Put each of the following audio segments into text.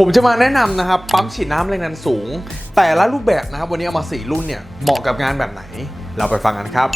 ผมจะมาแนะนำนะครับ ปั๊มฉีดน้ำแรงดันสูง แต่ละรูปแบบนะครับ วันนี้เอามา 4 รุ่นเนี่ยเหมาะกับงานแบบไหน เราไปฟังกันครับ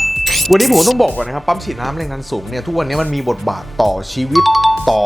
วันนี้ผมต้องบอกก่อนนะครับ ปั๊มฉีดน้ำแรงดันสูงเนี่ยทุกวันนี้มันมีบทบาทต่อชีวิตต่อ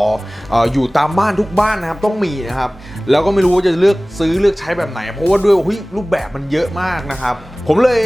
ออยู่ตามบ้านทุกบ้านนะครับต้องมีนะครับ แล้วก็ไม่รู้ว่าจะเลือกซื้อเลือกใช้แบบไหน เพราะว่าด้วยว่าเฮ้ยรูปแบบมันเยอะมากนะครับ ผมเลย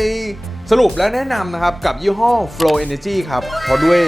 สรุปและแนะนำนะครับกับยี่ห้อ Flow Energy ครับเพราะด้วย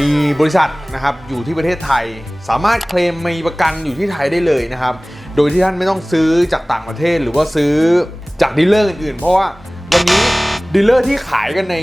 มีบริษัทนะครับอยู่ที่ประเทศไทย สามารถเคลมมีประกันอยู่ที่ไทยได้เลยนะครับ โดยที่ท่านไม่ต้องซื้อจากต่างประเทศหรือว่าซื้อจากดีลเลอร์อื่นๆ เพราะว่าวันนี้ดีลเลอร์ที่ขายกันใน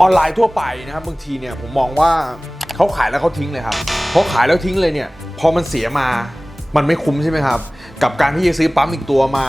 ออนไลน์ทั่วไปนะครับบางทีเนี่ยผมมองว่าเขาขายแล้วเขาทิ้งเลยครับเพราะขายแล้วทิ้งเลยเนี่ยพอมันเสียมามันไม่คุ้มใช่ไหมครับ กับการที่จะซื้อปั๊มอีกตัวมา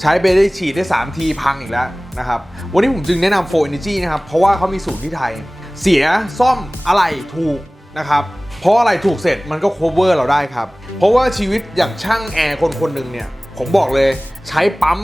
ใช้ไปได้ฉีดได้ 3 ทีพังอีกแล้วนะครับ วันนี้ผมจึงแนะนำ Flow Energy นะครับ เพราะว่าเขามีศูนย์ที่ไทย เสียซ่อมอะไรถูกนะครับเพราะอะไรถูกเสร็จมันก็ cover เราได้ครับ เพราะว่าชีวิตอย่างช่างแอร์คนคนหนึ่งเนี่ย ผมบอกเลยใช้ปั๊ม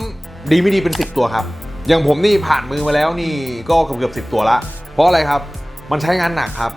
ดีไม่ดีเป็น 10 ตัวครับ อย่างผมนี่ผ่านมือมาแล้วนี่ก็เกือบเกือบสิตัวละ เพราะอะไรครับมันใช้งานหนักครับ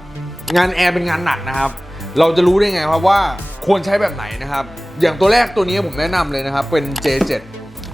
งานแอร์เป็นงานหนักนะครับ เราจะรู้ได้ไงครับว่าควรใช้แบบไหนนะครับ อย่างตัวแรกตัวนี้ผมแนะนำเลยนะครับ เป็น J7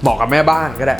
เหมาะกับแม่บ้านก็ได้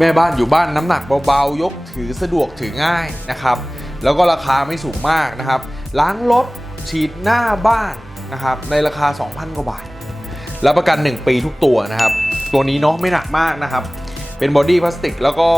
แม่บ้านอยู่บ้านน้ำหนักเบาๆยกถือสะดวกถือง่ายนะครับ แล้วก็ราคาไม่สูงมากนะครับ ล้างรถฉีดหน้าบ้านนะครับในราคา 2,000 กว่าบาทแล้วประกัน 1 ปีทุกตัวนะครับ ตัวนี้เนาะไม่หนักมากนะครับ เป็นบอดี้พลาสติกแล้วก็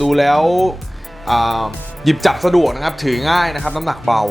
ดูแล้วหยิบจับสะดวกนะครับ ถือง่ายนะครับ น้ำหนักเบา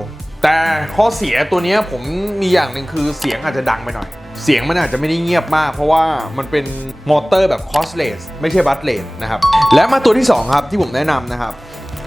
แต่ข้อเสียตัวนี้ผมมีอย่างหนึ่งคือเสียงอาจจะดังไปหน่อย เสียงมันอาจจะไม่ได้เงียบมาก เพราะว่ามันเป็นมอเตอร์แบบ costless ไม่ใช่ buttless นะครับ และมาตัวที่ 2 ครับที่ผมแนะนำนะครับ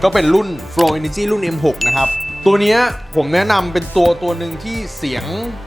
ก็เป็นรุ่น Flow Energy รุ่น M6 นะครับ ตัวนี้ผมแนะนำเป็นตัวตัวหนึ่งที่เสียง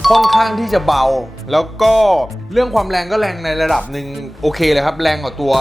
ค่อนข้างที่จะเบา แล้วก็เรื่องความแรงก็แรงในระดับหนึ่งโอเคเลยครับ แรงกว่าตัว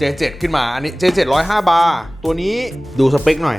J7 ขึ้นมา อันนี้ J7 105 บาร์ตัวนี้ดูสเปคหน่อย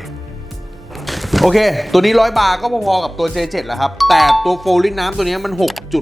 โอเค ตัวนี้ 100 บาร์ก็พอๆกับตัว J7 แล้วครับ แต่ตัวโฟลิตน้ำตัวนี้มัน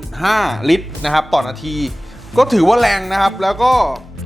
6.5 ลิตรนะครับ ต่อนาที ก็ถือว่าแรงนะครับ แล้วก็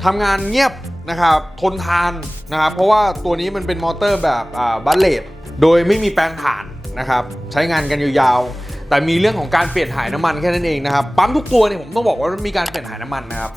ทำงานเงียบ นะครับทนทานนะครับเพราะว่าตัวนี้มันเป็นมอเตอร์แบบบัลเลตโดยไม่มีแปลงถ่านนะครับใช้งานกันยาวๆ แต่มีเรื่องของการเปลี่ยนถ่ายน้ำมันแค่นั้นเองนะครับปั๊มทุกตัวเนี่ยผมต้องบอกว่ามันมีการเปลี่ยนถ่ายน้ำมันนะครับ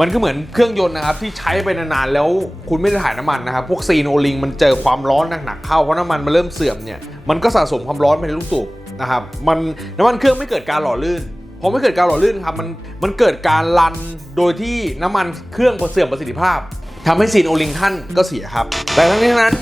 มันก็เหมือนเครื่องยนต์นะครับที่ใช้ไปนานๆแล้วคุณไม่ได้ถ่ายน้ำมันนะครับพวกซีนโอลิงมันเจอความร้อนหนักๆเข้าเพราะน้ำมันมันเริ่มเสื่อมเนี่ยมันก็สะสมความร้อนไปในลูกสูบนะครับมันน้ำมันเครื่องไม่เกิดการหล่อลื่นพอไม่เกิดการหล่อลื่นครับมันมันเกิดการรันโดยที่น้ำมันเครื่องเสื่อมประสิทธิภาพ ทำให้ซีนโอลิงท่านก็เสียครับ แต่ทั้งนี้ทั้งนั้น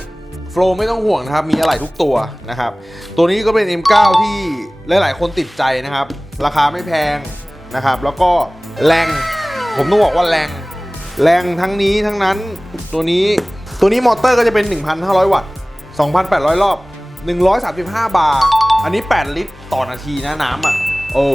โฟล์ไม่ต้องห่วงนะครับ มีอะไหล่ทุกตัวนะครับ ตัวนี้ก็เป็น M9 ที่หลาย ๆ คนติดใจนะครับ ราคาไม่แพงนะครับ แล้วก็แรง ผมต้องบอกว่าแรง แรงทั้งนี้ทั้งนั้น ตัวนี้ ตัวนี้มอเตอร์ก็จะเป็น 1,500 วัตต์ 2,800 รอบ 135 บาร์ อันนี้ 8 ลิตรต่อนาทีนะน้ำอะ โอ้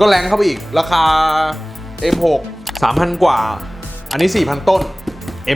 ก็แรงเข้าไปอีก ราคา M6 3,000 กว่า อันนี้ 4,000 ต้น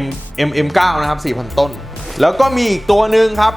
M M M9 นะครับ4,000 ต้น แล้วก็มีอีกตัวหนึ่งครับ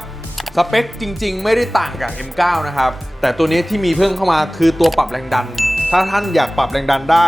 สเปคจริง ๆ ไม่ได้ต่างจาก M9 นะครับ แต่ตัวนี้ที่มีเพิ่มเข้ามาคือตัวปรับแรงดัน ถ้าท่านอยากปรับแรงดันได้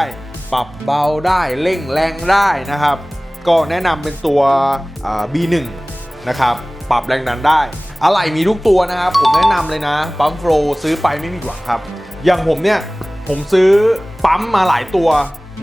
ปรับเบาได้เร่งแรงได้นะครับ ก็แนะนำเป็นตัว B1 นะครับปรับแรงดันได้อะไหล่มีทุกตัวนะครับ ผมแนะนำเลยนะปั๊มโฟล์ซื้อไปไม่มีหวังครับ อย่างผมเนี่ยผมซื้อปั๊มมาหลายตัว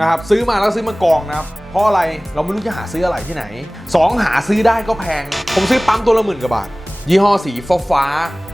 นะครับ ซื้อมาแล้วซื้อมากองนะครับ เพราะอะไรเราไม่รู้จะหาซื้ออะไรที่ไหน 2 หาซื้อได้ก็แพง ผมซื้อปั๊มตัวละหมื่นกว่าบาท ยี่ห้อสีฟ้าฟ้า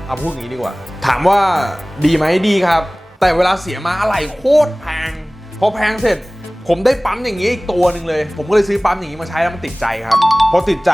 เอาพูดอย่างนี้ดีกว่า ถามว่าดีไหมดีครับ แต่เวลาเสียมาอะไรโคตรแพง พอแพงเสร็จ ผมได้ปั๊มอย่างนี้อีกตัวหนึ่งเลย ผมก็เลยซื้อปั๊มอย่างนี้มาใช้แล้วมันติดใจครับ พอติดใจ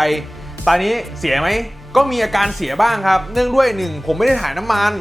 ตอนนี้เสียไหมก็มีอาการเสียบ้างครับ เนื่องด้วยหนึ่งผมไม่ได้ถ่ายน้ำมัน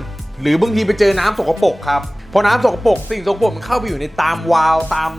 หรือบางทีไปเจอน้ำสกปรกครับพอน้ำสกปรกสิ่งสกปรกมันเข้าไปอยู่ในตามวาล์วตาม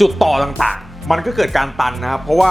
จุดต่อต่างๆ มันก็เกิดการตันนะครับ เพราะว่า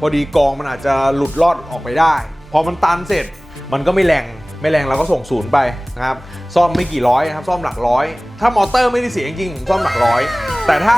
พอดีกองมันอาจจะหลุดรอดออกไปได้ พอมันตันเสร็จมันก็ไม่แรงไม่แรงเราก็ส่งศูนย์ไปนะครับซ่อมไม่กี่ร้อยนะครับซ่อมหลักร้อย ถ้ามอเตอร์ไม่ได้เสียจริงๆผมซ่อมหลักร้อย แต่ถ้า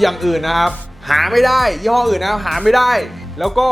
อย่างอื่นนะครับ หาไม่ได้ยี่ห้ออื่นนะครับหาไม่ได้ แล้วก็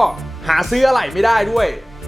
หาซื้ออะไรไม่ได้ด้วย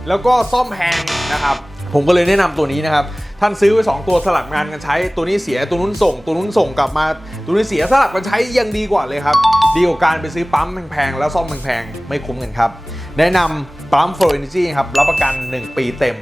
แล้วก็ซ่อมแพงนะครับผมก็เลยแนะนำตัวนี้นะครับท่านซื้อไปสองตัวสลับงานกันใช้ ตัวนี้เสียตัวนู้นส่ง ตัวนู้นส่งกลับมา ตัวนี้เสียสลับกันใช้ยังดีกว่าเลยครับ ดีกว่าการไปซื้อปั๊มแพงๆแล้วซ่อมแพงๆไม่คุ้มกันครับ แนะนำปั๊ม Flow Energy ครับรับประกัน 1 ปีเต็ม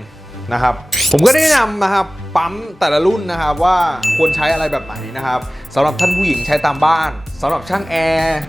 นะครับผมก็ได้แนะนำนะครับปั๊มแต่ละรุ่นนะครับว่าควรใช้อะไรแบบไหนนะครับสำหรับท่านผู้หญิงใช้ตามบ้านสำหรับช่างแอร์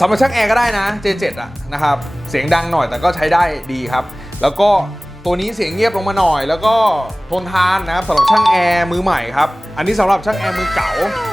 สำหรับช่างแอร์ก็ได้นะ J7 อะนะครับเสียงดังหน่อยแต่ก็ใช้ได้ดีครับ แล้วก็ตัวนี้เสียงเงียบลงมาหน่อย แล้วก็ทนทานนะครับสำหรับช่างแอร์มือใหม่ครับอันนี้สำหรับช่างแอร์มือเก่า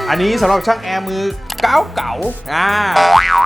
อันนี้สำหรับช่างแอร์มือ เก่าเก่าๆอ่า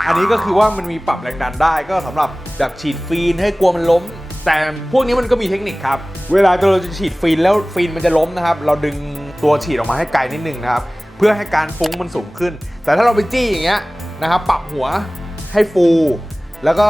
อันนี้ก็คือว่ามันมีปรับแรงดันได้ก็สำหรับแบบฉีดฟีนให้กลัวมันล้ม แต่พวกนี้มันก็มีเทคนิคครับ เวลาเราจะฉีดฟินแล้วฟินมันจะล้มนะครับ เราดึงตัวฉีดออกมาให้ไกลนิดนึงนะครับ เพื่อให้การฟุ้งมันสูงขึ้น แต่ถ้าเราไปจี้อย่างเงี้ยนะครับ ปรับหัวให้ฟู แล้วก็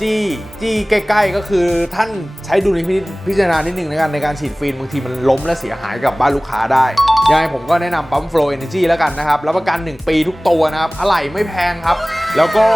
จี้จี้ใกล้ ๆ ก็คือท่านใช้ดุลพินิจพิจารณานิดนึงในการในการฉีดฟินบางทีมันล้มและเสียหายกับบ้านลูกค้าได้ ยังไงผมก็แนะนำปั๊มโฟล์เอเนจีแล้วกันนะครับรับประกัน 1 ปีทุกตัวนะครับอะไหล่ไม่แพงครับ แล้วก็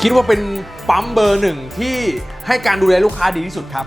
คิดว่าเป็นปั๊มเบอร์หนึ่งที่ให้การดูแลลูกค้าดีที่สุดครับ